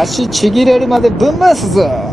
足ちぎれるまでぶん回すぞ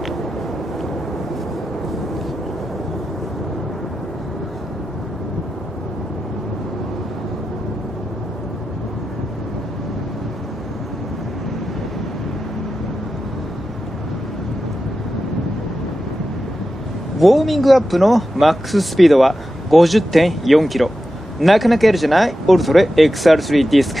ウォーミングアップのマックススピードは50.4キロ。なかなかやるじゃない？オルトレ XR3 ディスク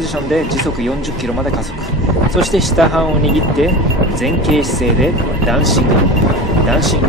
ポジションで時速40キロまで加速。そして下ハンを握って前傾姿勢でダンシング。ダンシング。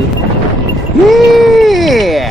イエ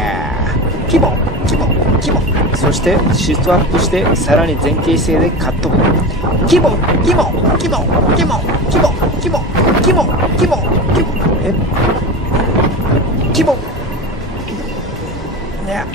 ーキモキモキモ。そしてシフトアップしてさらに前傾姿勢でカットキモキモキモキモキモキモキモキモキモ。え？キモ。いや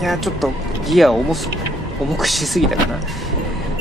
いやちょっと。ギア重す重くしすぎたかな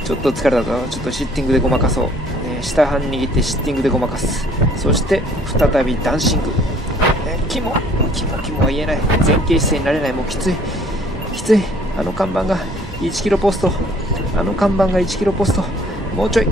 ちょっと疲れたぞ。ちょっとシッティングでごまかそう。ね、下半握ってシッティングでごまかす。そして、再びダンシング。ね、キモ、キモ、キモは言えない。前傾姿勢になれない。もうきつい。きつい。あの看板が1キロポスト。あの看板が1キロポスト。もうちょい。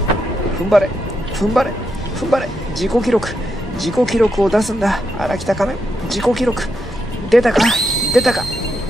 踏ん張れ。踏ん張れ。踏ん張れ。自己記録。自己記録を出すんだ。荒北仮面。自己記録。出たか？出たか？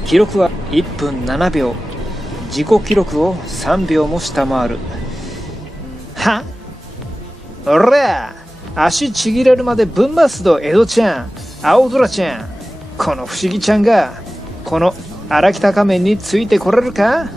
記録は1分7秒。自己記録を3秒も下回る。はおら足ちぎれるまでぶん回すぞ江戸ちゃん。青空ちゃん。この不思議ちゃんがこの荒北仮面についてこれるか？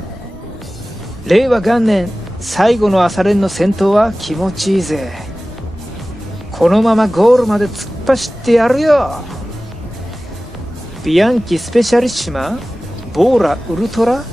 令和元年最後の朝練の戦闘は気持ちいいぜ。このままゴールまで突っ走ってやるよ。ビアンキスペシャリッシマボーラウルトラ？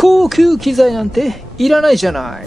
高級機材なんていらないじゃない。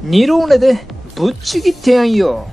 二ローネでぶっちぎってやんよ。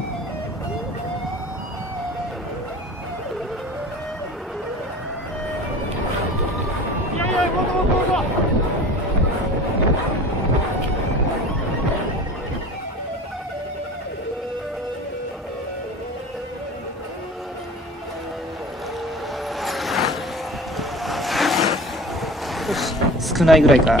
少ないぐらいか。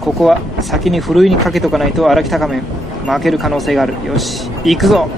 ここは先にふるいにかけとかないと荒木高め。負ける可能性がある。よし行くぞ。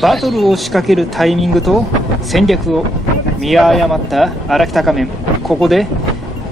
バトルを仕掛けるタイミングと戦略を見誤った荒木高面。ここで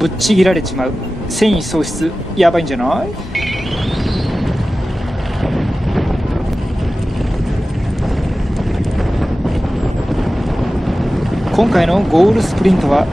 ぶっちぎられちまう。繊維喪失。やばいんじゃない？今回のゴールスプリントは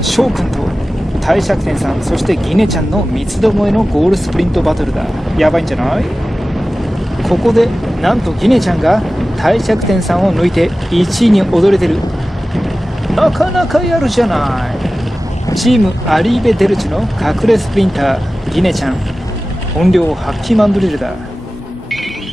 翔くんと帝釈天さんそしてギネちゃんの三つどもえのゴールスプリントバトルだ。やばいんじゃない？ここでなんとギネちゃんが帝釈天さんを抜いて1位に躍れてる。なかなかやるじゃない。チームアリーベ・デルチの隠れスプリンターギネちゃん。本領発揮マンドリルだ。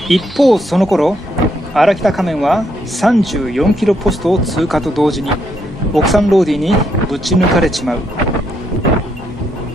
一方その頃荒北仮面は34キロポストを通過と同時に奥さんローディにぶち抜かれちまう。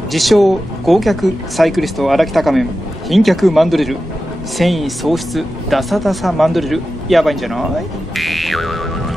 自称豪脚サイクリスト荒北仮面賓客マンドリル。繊維喪失ダサダサマンドリルやばいんじゃない？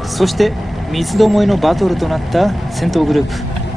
そして三つどもえのバトルとなった戦闘グループ。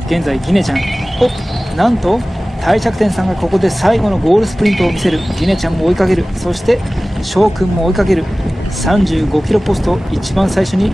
現在ギネちゃん。おなんと帝釈天さんがここで最後のゴールスプリントを見せるギネちゃんも追いかける。そして翔くんも追いかける。35キロポスト一番最初に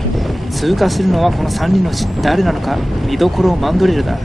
通過するのはこの3人のうち誰なのか。見どころマンドリルだ。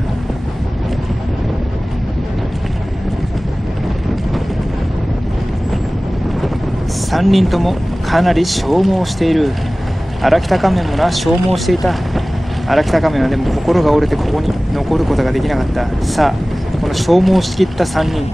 3人ともかなり消耗している。荒北仮面もな消耗していた。荒北仮面はでも心が折れてここに残ることができなかった。さあこの消耗しきった3人。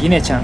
ギネちゃん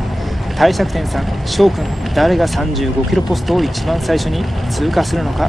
帝釈天さん翔くん誰が35キロポストを一番最初に通過するのか。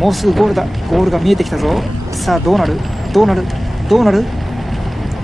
もうすぐゴールだ。ゴールが見えてきたぞ。さあどうなる？どうなる？どうなる？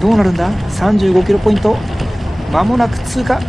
どうなるんだ？35キロポイント。間もなく通過。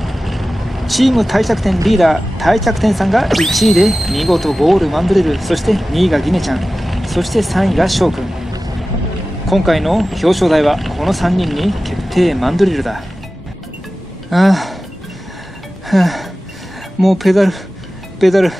チーム帝釈天リーダー帝釈天さんが1位で見事ゴールマンドレルそして2位がギネちゃん。そして3位が翔くん。今回の表彰台はこの3人に決定マンドリルだ。ああ、はあ、もうペダルペダル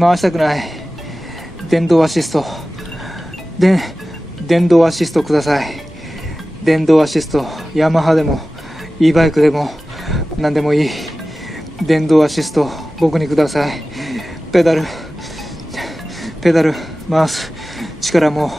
回したくない。電動アシスト。で電動アシストください。電動アシストヤマハでも e バイクでも何でもいい。電動アシスト僕にください。ペダル。ペダル回す。力も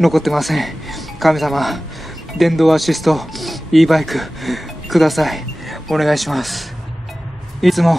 残ってません。神様電動アシスト e バイクください。お願いします。いつも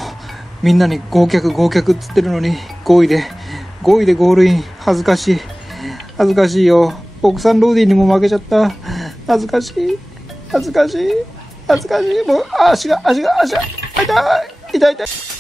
みんなに合脚合脚っつってるのに5位で5位でゴールイン恥ずかしい。恥ずかしいよ。奥さんローディーにも負けちゃった。恥ずかしい。恥ずかしい。恥ずかしい。もう足が足が足が痛い。痛い痛い